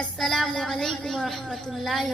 আসসালামু আলাইকুম রহমতুল্লাহ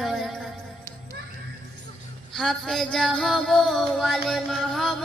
হব হব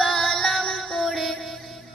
কালাম পড়ে।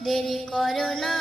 দেরি করো না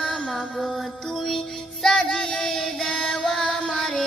তুমি সাজিয়ে দেওয়া মারে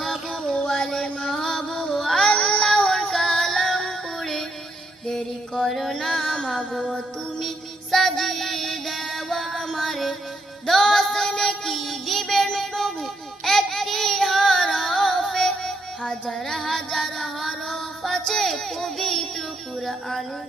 হব হব কালাম দেরি করো না তুমি সাজিয়ে দেওয়া মারে কুরআনে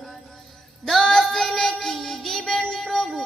দিবেন প্রভু,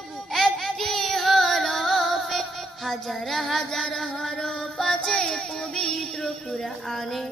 একটি হরফে। হাজার হাজার হরফ আছে, পবিত্র কুরআনে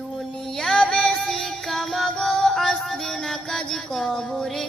দুনিয়া বেশি কামাগো আসবে না কাজ কবরে।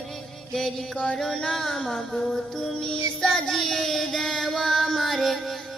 দেরি করো না মাগো, তুমি সাজিয়ে দেওয়া মারে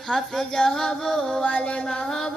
হাফেজা হব, আলেমা হব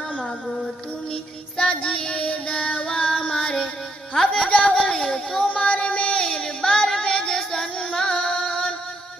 মাগো তুমি সাজিয়ে দেওয়া মারে হাফেজা হলে তোমার মেয়ের বাড়বে যে সম্মান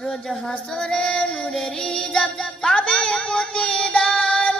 রোজ হাসরে নূরের হিজাব পাবে প্রতিদান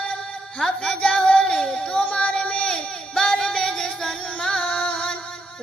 হাফেজা হলে তোমার মেয়ের বাড়বে যে সম্মান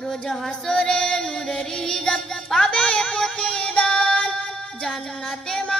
রোজ হাসরে নূরের হিজাব পাবে প্রতিদান জান্নাতে মানিব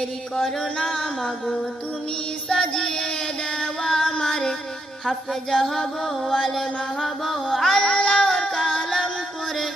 দেরি করো না মাগো, তুমি সাজিয়ে দেওয়া মারে হাফেজা হব, আলেমা হব, আল্লাহর কালাম করে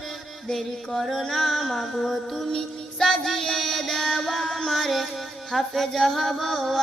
দেরি করো না মাগো, তুমি সাজিয়ে দেওয়া মারে হাফেজা হব,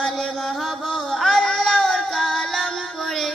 আলেমা হব, আল্লাহর কালাম করে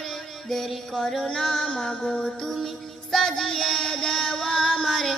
দেরি করো না মাগো, তুমি সাজিয়ে দেওয়া মারে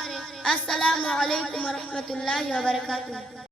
আসসালামু আলাইকুম রহমতুল্লাহ বারকাতুহ।